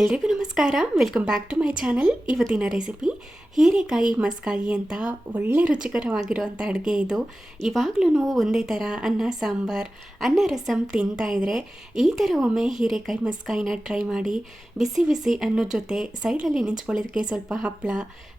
ಎಲ್ರಿಗೂ ನಮಸ್ಕಾರ. Welcome back to my channel ಇವತ್ತಿನ ರೆಸಿಪಿ ಹೀರೆಕಾಯಿ ಮಸ್ಕಾಯಿ ಅಂತ ಒಳ್ಳೆ ರುಚಿಕರವಾಗಿರುವಂಥ ಅಡುಗೆ ಇದು. ಇವಾಗಲೂ ಒಂದೇ ಥರ ಅನ್ನ, ಸಾಂಬಾರ್, ಅನ್ನ, ರಸಂ ತಿಂತಾ ಇದ್ರೆ ಈ ಥರ ಒಮ್ಮೆ ಹೀರೆಕಾಯಿ ಮಸ್ಕಾಯಿನ ಟ್ರೈ ಮಾಡಿ ಬಿಸಿ ಬಿಸಿ ಅನ್ನೋ ಜೊತೆ ಸೈಡಲ್ಲಿ ನಿಂಚ್ಕೊಳ್ಳೋದಕ್ಕೆ ಸ್ವಲ್ಪ ಹಪ್ಪಳ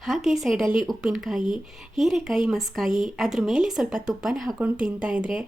ಹಾಗೆ ಸೈಡಲ್ಲಿ ಉಪ್ಪಿನಕಾಯಿ, ಹೀರೆಕಾಯಿ ಮಸ್ಕಾಯಿ, ಅದ್ರ ಮೇಲೆ ಸ್ವಲ್ಪ ತುಪ್ಪನ ಹಾಕೊಂಡು ತಿಂತಾ ಇದ್ರೆ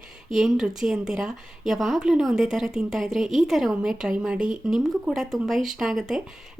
ಏನು ರುಚಿ ಅಂತೀರಾ? ಯಾವಾಗಲೂ ಒಂದೇ ಥರ ತಿಂತಾ ಇದ್ರೆ ಈ ಥರ ಒಮ್ಮೆ ಟ್ರೈ ಮಾಡಿ ನಿಮಗೂ ಕೂಡ ತುಂಬ ಇಷ್ಟ ಆಗುತ್ತೆ.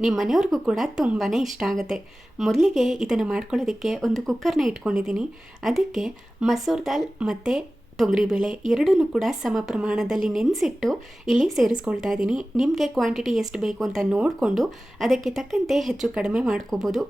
ನಿಮ್ಮ ಮನೆಯವ್ರಿಗೂ ಕೂಡ ತುಂಬಾ ಇಷ್ಟ ಆಗುತ್ತೆ. ಮೊದಲಿಗೆ ಇದನ್ನು ಮಾಡ್ಕೊಳ್ಳೋದಕ್ಕೆ ಒಂದು ಕುಕ್ಕರ್ನ ಇಟ್ಕೊಂಡಿದ್ದೀನಿ. ಅದಕ್ಕೆ ಮಸೂರ್ ದಾಲ್ ಮತ್ತು ತೊಗರಿಬೇಳೆ ಎರಡನ್ನೂ ಕೂಡ ಸಮ ಪ್ರಮಾಣದಲ್ಲಿ ನೆನೆಸಿಟ್ಟು ಇಲ್ಲಿ ಸೇರಿಸ್ಕೊಳ್ತಾ ಇದ್ದೀನಿ. ನಿಮಗೆ ಕ್ವಾಂಟಿಟಿ ಎಷ್ಟು ಬೇಕು ಅಂತ ನೋಡಿಕೊಂಡು ಅದಕ್ಕೆ ತಕ್ಕಂತೆ ಹೆಚ್ಚು ಕಡಿಮೆ ಮಾಡ್ಕೋಬೋದು.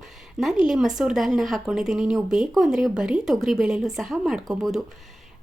ನಾನಿಲ್ಲಿ ಮಸೂರ್ ದಾಲ್ನ ಹಾಕ್ಕೊಂಡಿದ್ದೀನಿ ನೀವು ಬೇಕು ಅಂದರೆ ಬರೀ ತೊಗರಿಬೇಳೆಲೂ ಸಹ ಮಾಡ್ಕೋಬೋದು.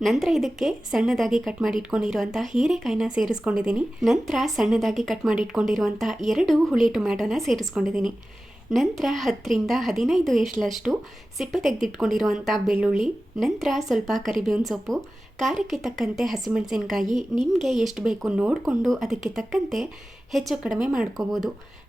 ನಂತರ ಇದಕ್ಕೆ ಸಣ್ಣದಾಗಿ ಕಟ್ ಮಾಡಿ ಇಟ್ಕೊಂಡಿರುವಂತಹ ಹೀರೆಕಾಯಿನ ಸೇರಿಸ್ಕೊಂಡಿದ್ದೀನಿ. ನಂತರ ಸಣ್ಣದಾಗಿ ಕಟ್ ಮಾಡಿ ಇಟ್ಕೊಂಡಿರುವಂತಹ ಎರಡು ಹುಳಿ ಟೊಮ್ಯಾಟೊನ ಸೇರಿಸ್ಕೊಂಡಿದ್ದೀನಿ. ನಂತರ ಹತ್ತರಿಂದ ಹದಿನೈದು ಎಷ್ಟಲಷ್ಟು ಸಿಪ್ಪೆ ತೆಗೆದಿಟ್ಕೊಂಡಿರುವಂಥ ಬೆಳ್ಳುಳ್ಳಿ, ನಂತರ ಸ್ವಲ್ಪ ಕರಿಬೇವಿನ ಸೊಪ್ಪು ಖಾರಕ್ಕೆ ತಕ್ಕಂತೆ ಹಸಿಮೆಣಸಿನಕಾಯಿ ನಿಮಗೆ ಎಷ್ಟು ಬೇಕು ನೋಡಿಕೊಂಡು ಅದಕ್ಕೆ ತಕ್ಕಂತೆ ಹೆಚ್ಚು ಕಡಿಮೆ ಮಾಡ್ಕೋಬೋದು.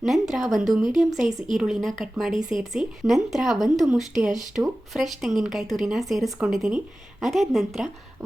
ನಂತರ ಒಂದು ಮೀಡಿಯಂ ಸೈಜ್ ಈರುಳ್ಳಿನ ಕಟ್ ಮಾಡಿ ಸೇರಿಸಿ, ನಂತರ ಒಂದು ಮುಷ್ಟಿಯಷ್ಟು ಫ್ರೆಶ್ ತೆಂಗಿನಕಾಯಿ ತುರಿನ ಸೇರಿಸ್ಕೊಂಡಿದ್ದೀನಿ. ಅದಾದ ನಂತರ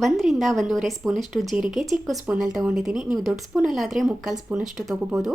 ಒಂದರಿಂದ ಒಂದೂವರೆ ಸ್ಪೂನಷ್ಟು ಜೀರಿಗೆ, ಚಿಕ್ಕ ಸ್ಪೂನಲ್ಲಿ ತೊಗೊಂಡಿದ್ದೀನಿ. ನೀವು ದೊಡ್ಡ ಸ್ಪೂನಲ್ಲಾದರೆ ಮುಕ್ಕಾಲು ಸ್ಪೂನಷ್ಟು ತೊಗೋಬೋದು.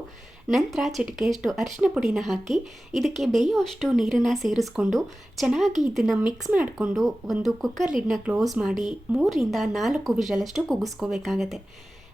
ನಂತರ ಚಿಟಿಕೆಯಷ್ಟು ಅರಿಶಿನ ಪುಡಿನ ಹಾಕಿ, ಇದಕ್ಕೆ ಬೇಯುವಷ್ಟು ನೀರನ್ನು ಸೇರಿಸ್ಕೊಂಡು ಚೆನ್ನಾಗಿ ಇದನ್ನು ಮಿಕ್ಸ್ ಮಾಡಿಕೊಂಡು ಒಂದು ಕುಕ್ಕರ್ ಲಿಡ್ನ ಕ್ಲೋಸ್ ಮಾಡಿ, ಮೂರರಿಂದ ನಾಲ್ಕು ವಿಷಲಷ್ಟು ಕುಗ್ಗಿಸ್ಕೋಬೇಕಾಗತ್ತೆ.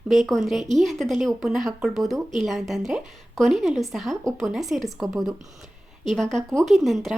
ಬೇಕು ಅಂದರೆ ಈ ಹಂತದಲ್ಲಿ ಉಪ್ಪನ್ನು ಹಾಕ್ಕೊಳ್ಬೋದು, ಇಲ್ಲ ಅಂತಂದರೆ ಕೊನೆಯಲ್ಲೂ ಸಹ ಉಪ್ಪನ್ನು ಸೇರಿಸ್ಕೋಬೋದು ಇವಾಗ ಕೂಗಿದ ನಂತರ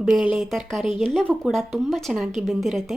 ಬೇಳೆ, ತರಕಾರಿ ಎಲ್ಲವೂ ಕೂಡ ತುಂಬ ಚೆನ್ನಾಗಿ ಬೆಂದಿರುತ್ತೆ.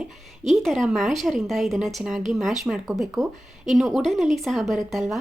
ಈ ಥರ ಮ್ಯಾಶರಿಂದ ಇದನ್ನು ಚೆನ್ನಾಗಿ ಮ್ಯಾಶ್ ಮಾಡ್ಕೋಬೇಕು. ಇನ್ನು ಉಡನಲ್ಲಿ ಸಹ ಬರುತ್ತಲ್ವಾ?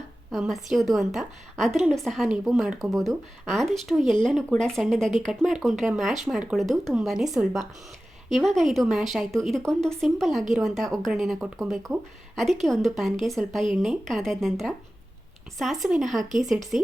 ಮಸಿಯೋದು ಅಂತ. ಅದರಲ್ಲೂ ಸಹ ನೀವು ಮಾಡ್ಕೋಬೋದು. ಆದಷ್ಟು ಎಲ್ಲನೂ ಕೂಡ ಸಣ್ಣದಾಗಿ ಕಟ್ ಮಾಡಿಕೊಂಡ್ರೆ ಮ್ಯಾಶ್ ಮಾಡ್ಕೊಳ್ಳೋದು ತುಂಬಾ ಸುಲಭ. ಇವಾಗ ಇದು ಮ್ಯಾಶ್ ಆಯಿತು. ಇದಕ್ಕೊಂದು ಸಿಂಪಲ್ ಆಗಿರುವಂಥ ಒಗ್ಗರಣೆನ ಕೊಟ್ಕೊಬೇಕು. ಅದಕ್ಕೆ ಒಂದು ಪ್ಯಾನ್ಗೆ ಸ್ವಲ್ಪ ಎಣ್ಣೆ ಕಾದಾದ ನಂತರ ಸಾಸಿವೆನ ಹಾಕಿ ಸಿಡಿಸಿ,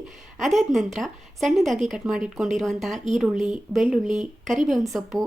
ಅದಾದ ನಂತರ ಸಣ್ಣದಾಗಿ ಕಟ್ ಮಾಡಿಟ್ಕೊಂಡಿರುವಂಥ ಈರುಳ್ಳಿ, ಬೆಳ್ಳುಳ್ಳಿ, ಕರಿಬೇವಿನ ಸೊಪ್ಪು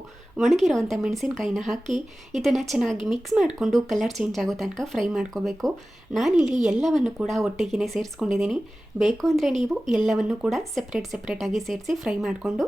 ಒಣಗಿರುವಂಥ ಮೆಣಸಿನಕಾಯಿನ ಹಾಕಿ ಇದನ್ನು ಚೆನ್ನಾಗಿ ಮಿಕ್ಸ್ ಮಾಡಿಕೊಂಡು ಕಲರ್ ಚೇಂಜ್ ಆಗೋ ತನಕ ಫ್ರೈ ಮಾಡ್ಕೋಬೇಕು. ನಾನಿಲ್ಲಿ ಎಲ್ಲವನ್ನು ಕೂಡ ಒಟ್ಟಿಗೆ ಸೇರಿಸ್ಕೊಂಡಿದ್ದೀನಿ. ಬೇಕು ಅಂದರೆ ನೀವು ಎಲ್ಲವನ್ನು ಕೂಡ ಸೆಪ್ರೇಟ್ ಸೆಪ್ರೇಟಾಗಿ ಸೇರಿಸಿ ಫ್ರೈ ಮಾಡಿಕೊಂಡು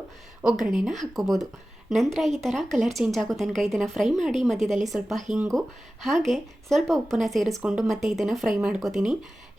ಒಗ್ಗರಣೆನ ಹಾಕ್ಕೋಬೋದು. ನಂತರ ಈ ಥರ ಕಲರ್ ಚೇಂಜ್ ಆಗೋ ತನಕ ಇದನ್ನು ಫ್ರೈ ಮಾಡಿ ಮಧ್ಯದಲ್ಲಿ ಸ್ವಲ್ಪ ಹಿಂಗು, ಹಾಗೆ ಸ್ವಲ್ಪ ಉಪ್ಪನ್ನ ಸೇರಿಸ್ಕೊಂಡು ಮತ್ತೆ ಇದನ್ನು ಫ್ರೈ ಮಾಡ್ಕೋತೀನಿ.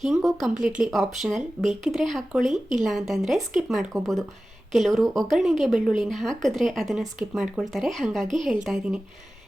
ಹಿಂಗು ಕಂಪ್ಲೀಟ್ಲಿ ಆಪ್ಷನಲ್ ಬೇಕಿದ್ರೆ ಹಾಕ್ಕೊಳ್ಳಿ, ಇಲ್ಲ ಅಂತಂದರೆ ಸ್ಕಿಪ್ ಮಾಡ್ಕೋಬೋದು. ಕೆಲವರು ಒಗ್ಗರಣೆಗೆ ಬೆಳ್ಳುಳ್ಳಿನ ಹಾಕಿದ್ರೆ ಅದನ್ನು ಸ್ಕಿಪ್ ಮಾಡ್ಕೊಳ್ತಾರೆ. ಹಾಗಾಗಿ ಹೇಳ್ತಾ ಇದ್ದೀನಿ.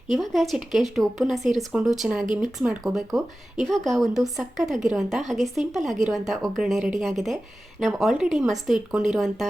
ಇವಾಗ ಚಿಟಿಕೆಯಷ್ಟು ಉಪ್ಪನ್ನ ಸೇರಿಸ್ಕೊಂಡು ಚೆನ್ನಾಗಿ ಮಿಕ್ಸ್ ಮಾಡ್ಕೋಬೇಕು. ಇವಾಗ ಒಂದು ಸಕ್ಕತ್ತಾಗಿರುವಂಥ ಹಾಗೆ ಸಿಂಪಲ್ ಆಗಿರುವಂಥ ಒಗ್ಗರಣೆ ರೆಡಿಯಾಗಿದೆ ನಾವು ಆಲ್ರೆಡಿ ಮಸ್ತು ಇಟ್ಕೊಂಡಿರುವಂಥ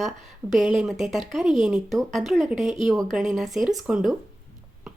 ಬೇಳೆ ಮತ್ತು ತರಕಾರಿ ಏನಿತ್ತು ಅದರೊಳಗಡೆ ಈ ಒಗ್ಗರಣೆನ ಸೇರಿಸ್ಕೊಂಡು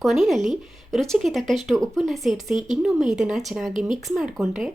ಕೊನೆಯಲ್ಲಿ ರುಚಿಗೆ ತಕ್ಕಷ್ಟು ಉಪ್ಪನ್ನು ಸೇರಿಸಿ ಇನ್ನೊಮ್ಮೆ ಇದನ್ನು ಚೆನ್ನಾಗಿ ಮಿಕ್ಸ್ ಮಾಡಿಕೊಂಡ್ರೆ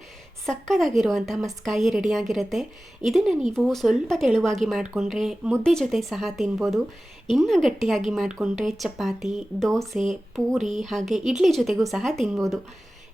ಸಕ್ಕದಾಗಿರುವಂಥ ಮಸ್ಕಾಯಿ ರೆಡಿಯಾಗಿರುತ್ತೆ. ಇದನ್ನು ನೀವು ಸ್ವಲ್ಪ ತೆಳುವಾಗಿ ಮಾಡಿಕೊಂಡ್ರೆ ಮುದ್ದೆ ಜೊತೆ ಸಹ ತಿನ್ಬೋದು. ಇನ್ನೂ ಗಟ್ಟಿಯಾಗಿ ಮಾಡಿಕೊಂಡ್ರೆ ಚಪಾತಿ, ದೋಸೆ, ಪೂರಿ ಹಾಗೆ ಇಡ್ಲಿ ಜೊತೆಗೂ ಸಹ ತಿನ್ಬೋದು.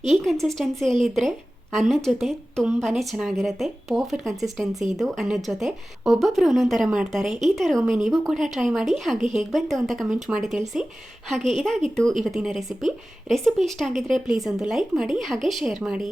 ಈ ಕನ್ಸಿಸ್ಟೆನ್ಸಿಯಲ್ಲಿದ್ದರೆ ಅನ್ನದ ಜೊತೆ ತುಂಬಾ ಚೆನ್ನಾಗಿರುತ್ತೆ ಪರ್ಫೆಕ್ಟ್ ಕನ್ಸಿಸ್ಟೆನ್ಸಿ ಇದು ಅನ್ನದ ಜೊತೆ. ಒಬ್ಬೊಬ್ಬರು ಒಂದೊಂದು ಥರ ಮಾಡ್ತಾರೆ, ಈ ಥರ ಒಮ್ಮೆ ನೀವು ಕೂಡ ಟ್ರೈ ಮಾಡಿ, ಹಾಗೆ ಹೇಗೆ ಬಂತು ಅಂತ ಕಮೆಂಟ್ ಮಾಡಿ ತಿಳಿಸಿ. ಹಾಗೆ ಇದಾಗಿತ್ತು ಇವತ್ತಿನ ರೆಸಿಪಿ ರೆಸಿಪಿ ಇಷ್ಟ ಆಗಿದ್ರೆ ಪ್ಲೀಸ್ ಒಂದು ಲೈಕ್ ಮಾಡಿ, ಹಾಗೆ ಶೇರ್ ಮಾಡಿ.